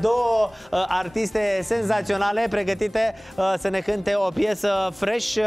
Două uh, artiste senzaționale pregătite uh, să ne cânte o piesă fresh. Uh,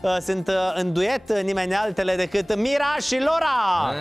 uh, sunt uh, în duet nimeni altele decât Mira și Lora.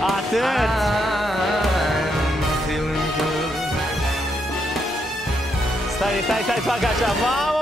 Atât! Stai, stai, stai, fac așa Mamă, mamă,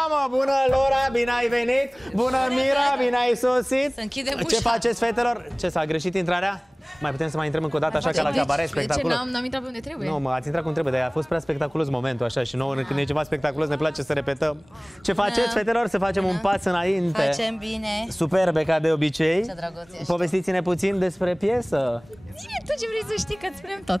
bună Lora, bine ai venit Bună Mira, bine ai sosit Să închidem Ce ușa. faceți, fetelor? Ce, s-a greșit intrarea? Mai putem să mai intrăm încă o dată așa ca la cabaret De ce spectaculos? n-am, n-am intrat pe unde trebuie? Nu, mă, ați intrat cum trebuie, dar a fost prea spectaculos momentul așa și nouă când e ceva spectaculos ne place să repetăm. Ce faceți, Da. fetelor? Să facem un pas înainte. Facem bine. Superbe ca de obicei. Ce drăguț ești. Povestiți-ne puțin despre piesă. Zine tu ce vrei să știi, că îți spunem tot.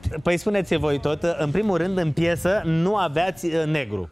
Păi spuneți voi tot, în primul rând în piesă nu aveați uh, negru.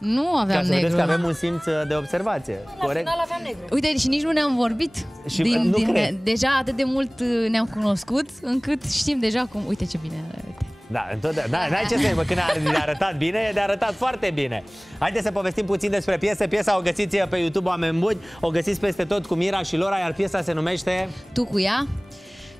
Nu Ca aveam să vedeți negru. că avem un simț uh, de observație. Corect? aveam negru. Uite, și nici nu ne-am vorbit. Și nu cred. deja atât de mult uh, ne-am cunoscut, încât știm deja cum... Uite ce bine arată. Da, întotdeauna. Da, n-ai ce să mă, când a de arătat bine, e de arătat foarte bine. Haideți să povestim puțin despre piesă. Piesa o găsiți pe YouTube, oameni buni. O găsiți peste tot cu Mira și Lora, iar piesa se numește... Tu cu ea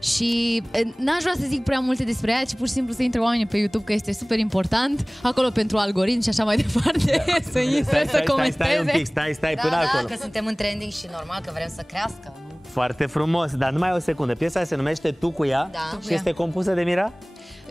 și e, n-aș vrea să zic prea multe despre ea, ci pur și simplu să intre oamenii pe YouTube, că este super important, acolo pentru algoritm și așa mai departe, să intre, Stai, să stai, stai, comenteze. stai un pic, stai, stai Da, până da, acolo. că suntem în trending și normal că vrem să crească. nu? Foarte frumos, dar numai o secundă. Piesa se numește Tu cu ea Da. Tu cu și ea. este compusă de Mira?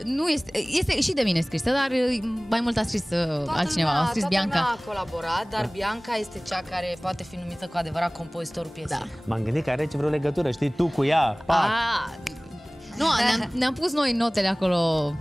Nu este, este și de mine scrisă, dar e, mai mult a scris uh, Toată altcineva, lumea- a scris toată lumea Bianca. a colaborat, dar Da. Bianca este cea care poate fi numită cu adevărat compozitorul piesei. Da. M-am gândit că are ce vreo legătură, știi? Tu cu ea, pac. Ah, nu, ne-am, ne-am pus noi notele acolo,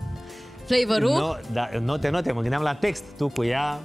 flavor-ul. No, da, note, note, mă gândeam la text. Tu cu ea...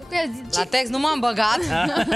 Tu cu ea zici- La text nu m-am băgat.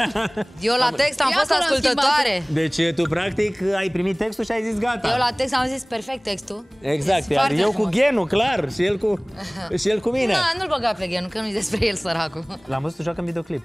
Eu la text am Eu fost acolo am ascultătoare. Deci tu practic ai primit textul și ai zis gata. Eu la text am zis perfect textul. Exact, Este iar foarte eu frumos. cu genul, clar, și el cu, și el cu mine. Na, nu-l băga pe genul, că nu-i despre el săracul. L-am văzut joacă în videoclip.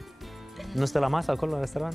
Nu stă la masă acolo la restaurant?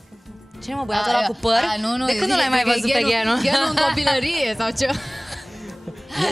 Ce mă, băiatul ăla A, cu păr? a, nu, nu, de când nu zice l-ai mai că e văzut pe genul? Genul în copilărie sau ce?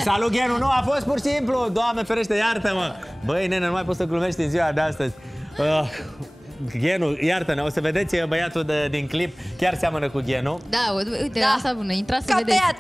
Salut, Genu! Nu, a fost pur și simplu! Doamne ferește, iartă-mă! Băi, nene, nu mai poți să glumești în ziua de astăzi. Uh, Genu, iartă-ne, o să vedeți băiatul de, din clip, chiar seamănă cu Genu. Da, uite, Da. asta bună, intrați să Ca vedeți. tăiat.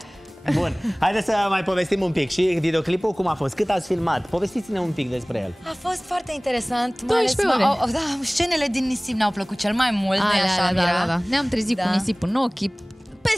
Bun, haideți să mai povestim un pic. Și videoclipul cum a fost? Cât ați filmat? Povestiți-ne un pic despre el. A fost foarte interesant, mai ales 12 mă, ore. au, da, scenele din nisip ne-au plăcut cel mai mult, nu Alea, așa, da, da, Mira? da, da. Ne-am trezit Da. cu nisip în ochi,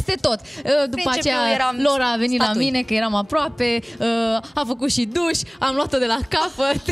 peste tot. Uh, După Principiul aceea, eram Lora a venit la statui. mine, că eram aproape, uh, a făcut și duș, am luat-o de la capăt.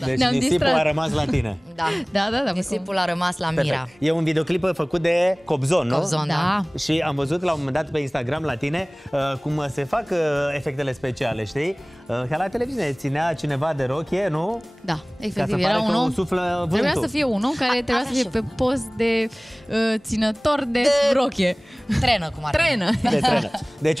Deci Ne-am nisipul distrat. a rămas la tine. Da. Da, da, da. Nisipul a rămas la Mira. Perfect. E un videoclip făcut de Cobzon, nu? Cobzon, Da. Și am văzut la un moment dat pe Instagram la tine uh, cum se fac uh, efectele speciale, știi? Uh, ca la televiziune ținea cineva de rochie, nu? Da, Ca să efectiv, pare era că un om. suflă vântul. Trebuia să fie un om care trebuia să avea fie și pe post de uh, ținător de, De- rochie. Trenă, cum ar fi. Trenă. De trenă. Deci,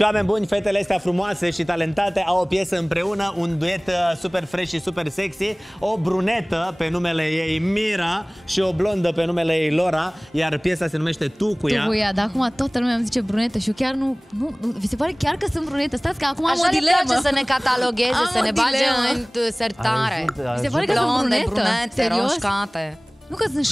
oameni buni, fetele astea frumoase și talentate au o piesă împreună, un duet uh, super fresh și super sexy, o brunetă pe numele ei Mira și o blondă pe numele ei Lora, iar piesa se numește Tu cu Tu ea. cu ea, dar acum toată lumea îmi zice brunetă și eu chiar nu, nu, nu vi se pare chiar că sunt brunetă? Stați că acum am Așa o le dilemă. place să ne catalogheze, Am să o ne bage dilemă. în uh, sertare. Ajută, Mi se pare că ajută. sunt Blonde, brunetă. brunete, Serios? roșcate. Nu că sunt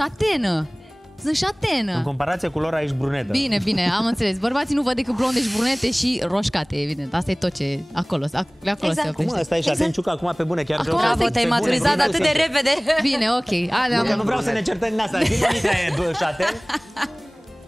șatenă. Sunt șatenă. În comparație cu Lora, ești brunetă. Bine, bine, am înțeles. Bărbații nu văd decât blonde și brunete și roșcate, evident. Asta e tot ce acolo, ac- acolo Exact. se Cum oprește. ăsta e și Exact. Ciucă acum pe bune, chiar Acum vreau să asta Bravo, e zic te-ai pe bune, maturizat vreau atât să- de repede. Bine, ok. A, Nu, că am... nu vreau să ne certăm din asta. Zi, Monica, e du- șaten?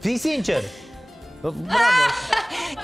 Fii sincer. Bravo.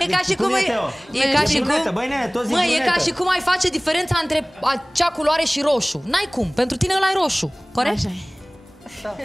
E ca și Cum cum e, e, Teo? e ca Zici și brunetă, cum băi, nene, toți zic Măi, e brunetă. ca și cum ai face diferența între acea culoare și roșu. N-ai cum. Pentru tine ăla e roșu. Corect? Așa e.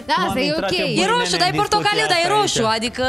Da, Nu asta am e intrat ok. eu, E Băi, roșu, nene, dar e în portocaliu, dar e discuția roșu. asta Adică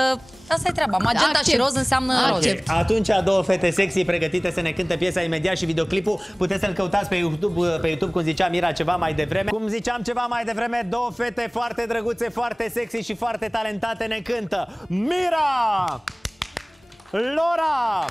asta e treaba. Magenta și Accept. roz înseamnă roz. Accept. Atunci, două fete sexy pregătite să ne cânte piesa imediat și videoclipul. Puteți să-l căutați pe YouTube, pe YouTube, cum zicea Mira ceva mai devreme. Cum ziceam ceva mai devreme, două fete foarte drăguțe, foarte sexy și foarte talentate ne cântă. Mira! Lora!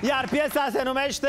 Iar piesa se numește...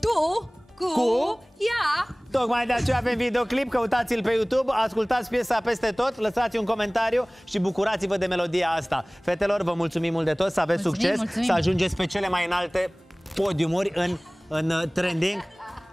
Tu cu, Cu? ea. Tocmai de aceea avem videoclip, căutați-l pe YouTube, ascultați piesa peste tot, lăsați un comentariu și bucurați-vă de melodia asta. Fetelor, vă mulțumim mult de tot, să aveți Mulțumim, succes, mulțumim. să ajungeți pe cele mai înalte podiumuri în, în uh, trending.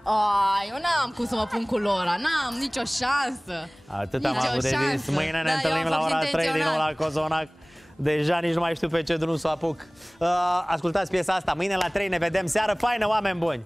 A, eu n-am cum să mă pun cu Lora, n-am nicio șansă. Atât am Nicio avut de zis. șansă. Mâine ne Da, eu întâlnim am la fost ora 3 din nou intenționat. la Cozonac. Deja nici nu mai știu pe ce drum să o apuc. Uh, ascultați piesa asta. Mâine la 3 ne vedem. Seară faină, oameni buni!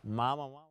Mamă, mamă!